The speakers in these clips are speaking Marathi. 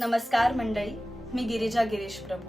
नमस्कार मंडळी मी गिरिजा गिरीश प्रभू.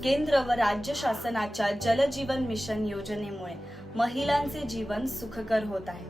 केंद्र व राज्य शासनाच्या जलजीवन मिशन योजनेमुळे महिलांचे जीवन सुखकर होत आहे.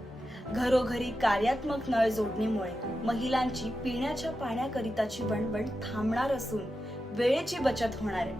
घरोघरी कार्यात्मक नळ जोडणीमुळे महिलांची पिण्याच्या पाण्याकरिताची बणबण थांबणार असून वेळेची बचत होणार आहे.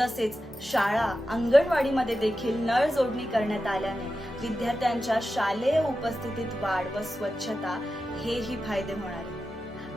तसेच शाळा अंगणवाडीमध्ये देखील नळ जोडणी करण्यात आल्याने विद्यार्थ्यांच्या शालेय उपस्थितीत वाढ व स्वच्छता हेही फायदे होणार आहे.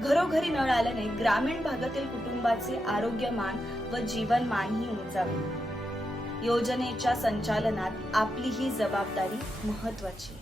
घरोघरी नळ आल्याने ग्रामीण भागातील कुटुंबाचे आरोग्यमान व जीवनमानही उंचावे. योजनेच्या संचालनात आपली ही जबाबदारी महत्वाची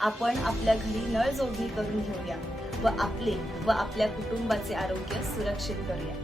आपण आपल्या घरी नळ जोडणी करून घेऊया व आपले व आपल्या कुटुंबाचे आरोग्य सुरक्षित करूया.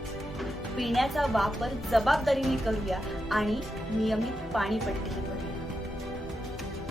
पिण्याचा वापर जबाबदारीने करूया आणि नियमित पाणीपट्टीही भरूया.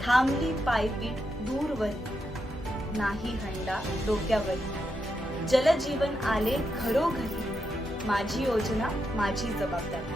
थांबली पायपीट दूरवर नाही हंडा डोक्यावर. जलजीवन आले घरोघरी. माझी योजना माझी जबाबदारी.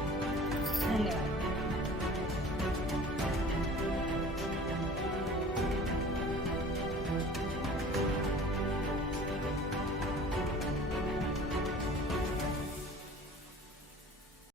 धन्यवाद.